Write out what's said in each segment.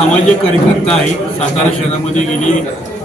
सामाजिक कार्यकर्ता आहे सातारा शहरामध्ये गेली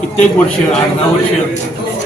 कित्येक वर्ष आठ दहा वर्ष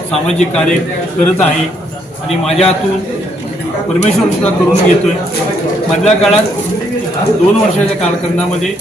सामाजिक कार्य करत आहे. आणि माझ्या हातून परमेश्वर सुद्धा करून घेतोय. मधल्या काळात दोन वर्षाच्या कालखंडामध्ये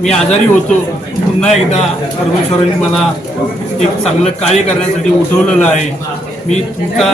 मी आजारी होतो. पुन्हा एकदा परमेश्वरांनी मला एक चांगलं कार्य करण्यासाठी उठवलेलं आहे. मी तुमचा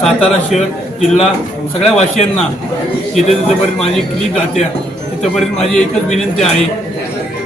सातारा शहर जिल्हा सगळ्या वासियांना जिथे तिथेपर्यंत माझी क्लिप जाते तिथंपर्यंत माझी एकच विनंती आहे.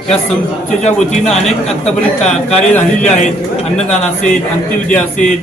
या संस्थेच्या वतीनं अनेक आत्तापर्यंत का कार्य झालेली आहेत. अन्नदान असेल अंत्यविधी असेल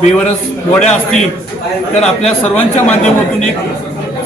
बेवरस वड्या असतील तर आपल्या सर्वांच्या माध्यमातून एक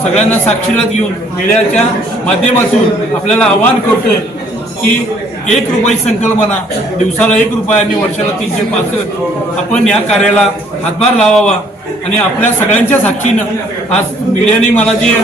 सगळ्यांना साक्षीला घेऊन मीडियाच्या माध्यमातून आपल्याला आवाहन करतोय की एक रुपयाची संकल्पना दिवसाला एक रुपया आणि वर्षाला तीनशे पासष्ट आपण या कार्याला हातभार लावावा आणि आपल्या सगळ्यांच्या साक्षीनं आज मीडियाने मला जे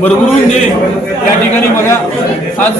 भरभरून दे या ठिकाणी मला आज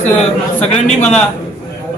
सगळ्यांनी मला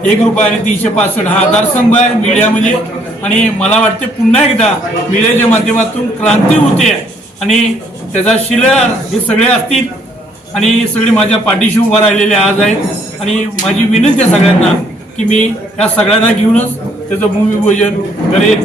एक रुपया आणि तीनशे पासष्ट हा आधारस्तंभ आहे मीडियामध्ये. आणि मला वाटते पुन्हा एकदा मीडियाच्या माध्यमातून क्रांती होते आणि त्याचा शिलर हे सगळे असतील. आणि सगळे माझ्या पाठीशी उभा राहिलेले आज आहेत. आणि माझी विनंती आहे सगळ्यांना की मी या सगळ्यांना घेऊनच त्याचं भूमिपूजन करेन.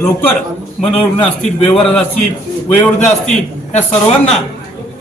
लवकर मनोरुग्ण असतील बेवारस असतील वयोवृद्ध असतील या सर्वांना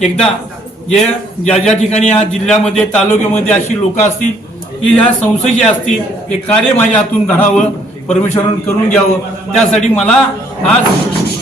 एकदा जे ज्या ज्या ठिकाणी या जिल्ह्यामध्ये तालुक्यामध्ये अशी लोक असतील की ह्या संस्थेची असतील हे कार्य माझ्या हातून घडावं परमेश्वरानं करून घ्यावं. त्यासाठी मला आज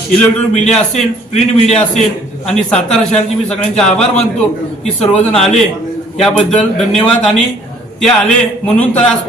इलेक्ट्रॉनिक मीडिया असेल प्रिंट मीडिया असेल आणि सातारा शहराचे मी सगळ्यांचे आभार मानतो की सर्वजण आले. याबद्दल धन्यवाद. आणि ते आले म्हणून तर आज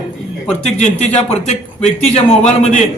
प्रत्येक जनतेच्या प्रत्येक व्यक्तीच्या मोबाईलमध्ये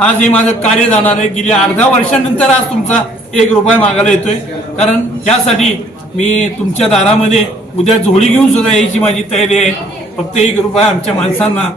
आज हे माझं कार्य जाणार आहे. गेल्या अर्धा वर्षानंतर आज तुमचा एक रुपया मागायला येतोय. कारण त्यासाठी मी तुमच्या दारामध्ये उद्या झोळी घेऊन सुद्धा यायची माझी तयारी आहे. फक्त एक रुपया आमच्या माणसांना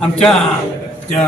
आमच्या त्या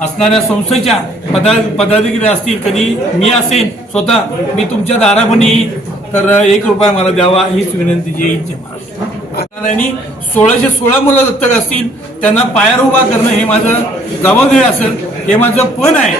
असणाऱ्या संस्थेच्या पदा पदाधिकारी असतील कधी मी असेल स्वतः मी तुमच्या दारापणी येईन. तर एक रुपया मला द्यावा हीच विनंती जी येईल महाराष्ट्र. आणि सोळाशे सोळा मुलं दत्तक असतील त्यांना पायार उभा करणं हे माझं जबाबदारी असेल हे माझं पण आहे.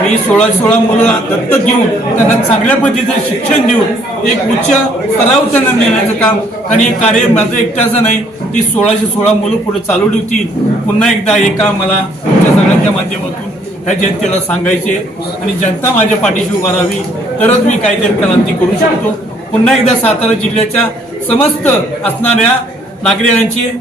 मी सोळा सोळा मुलं दत्तक घेऊन त्यांना चांगल्या पद्धतीचं शिक्षण देऊन एक उच्च स्तरावर त्यांना नेण्याचं काम आणि हे कार्य माझं एकट्याचं नाही ती सोळाशे सोळा मुलं पुढे चालू ठेवतील. पुन्हा एकदा हे काम मला तुमच्या सगळ्यांच्या माध्यमातून ह्या जनतेला सांगायचे आणि जनता माझ्या पाठीशी उभा राहावी तरच मी काहीतरी क्रांती करू शकतो. पुन्हा एकदा सातारा जिल्ह्याच्या समस्त असणाऱ्या नागरिकांची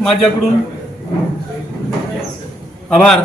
माझ्याकडून आभार.